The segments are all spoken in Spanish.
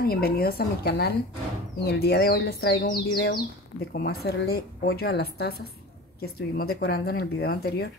bienvenidos a mi canal. En el día de hoy les traigo un video de cómo hacerle hoyo a las tazas que estuvimos decorando en el video anterior,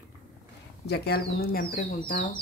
ya que algunos me han preguntado.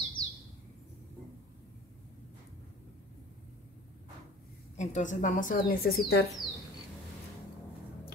Entonces vamos a necesitar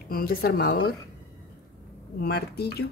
un desarmador, un martillo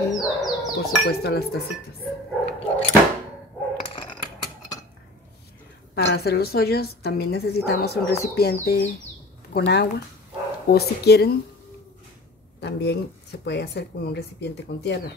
y por supuesto las tacitas. Para hacer los hoyos también necesitamos un recipiente con agua o si quieren también se puede hacer con un recipiente con tierra.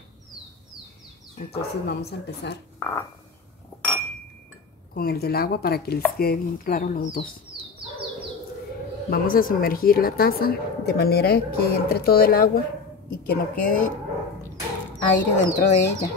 Entonces vamos a empezar con el del agua para que les quede bien claro los dos. Vamos a sumergir la taza de manera que entre todo el agua y que no quede aire dentro de ella.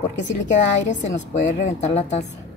Porque si le queda aire se nos puede reventar la taza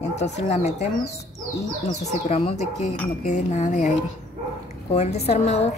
entonces la metemos y nos aseguramos de que no quede nada de aire. Con el desarmador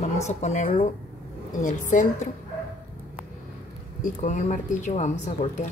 vamos a ponerlo en el centro y con el martillo vamos a golpear.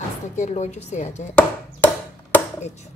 Hasta que el hoyo se haya hecho.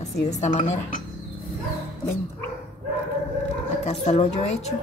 Así de esta manera. Acá está el hoyo hecho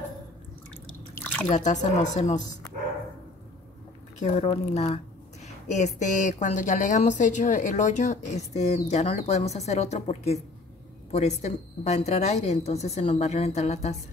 y la taza no se nos quebró ni nada. Este, cuando ya le hagamos hecho el hoyo, este, ya no le podemos hacer otro porque por este va a entrar aire, entonces se nos va a reventar la taza.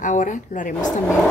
Ahora lo haremos también con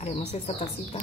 Haremos esta tacita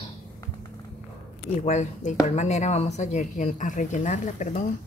igual de igual manera vamos a, rellenarla perdón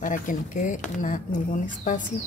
para que no quede ningún espacio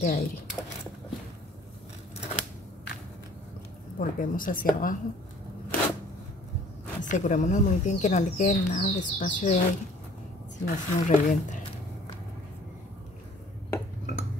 de aire. Volvemos hacia abajo. Asegurémonos muy bien que no le quede nada de espacio de aire si no se nos revienta.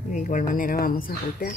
De igual manera vamos a golpear.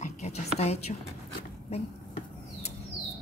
Aquí ya está hecho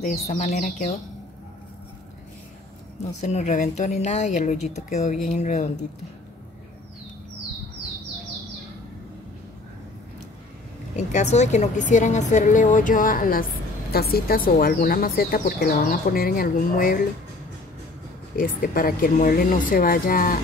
de esta manera quedó. No se nos reventó ni nada y el hoyito quedó bien redondito. En caso de que no quisieran hacerle hoyo a las tacitas o alguna maceta porque la van a poner en algún mueble este para que el mueble no se vaya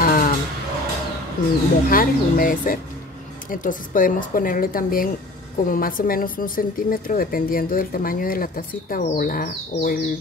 a mojar, humedecer entonces podemos ponerle también como más o menos un centímetro dependiendo del tamaño de la tacita o, la, o el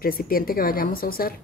recipiente que vayamos a usar.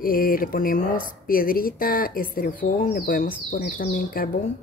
Eh, le ponemos piedrita, estereofón, le podemos poner también carbón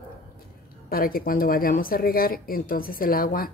para que cuando vayamos a regar entonces el agua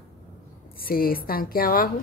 se estanque abajo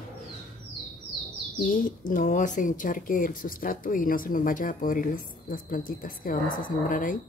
y no se encharque el sustrato y no se nos vaya a podrir las, las plantitas que vamos a sembrar ahí.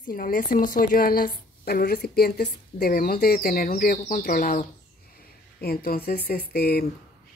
Si no le hacemos hoyo a las a los recipientes debemos de tener un riego controlado. Entonces, este,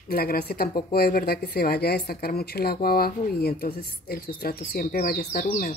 la gracia tampoco es verdad que se vaya a destacar mucho el agua abajo y entonces el sustrato siempre vaya a estar húmedo.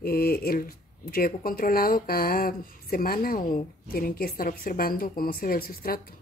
Eh, el riego controlado cada semana o tienen que estar observando cómo se ve el sustrato.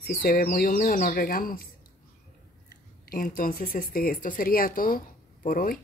Si se ve muy húmedo no regamos. Entonces, este, esto sería todo por hoy.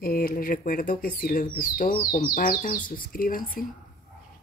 Eh, les recuerdo que si les gustó, compartan, suscríbanse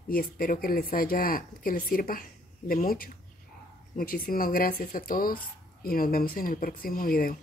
y espero que les haya, que les sirva de mucho. Muchísimas gracias a todos y nos vemos en el próximo video.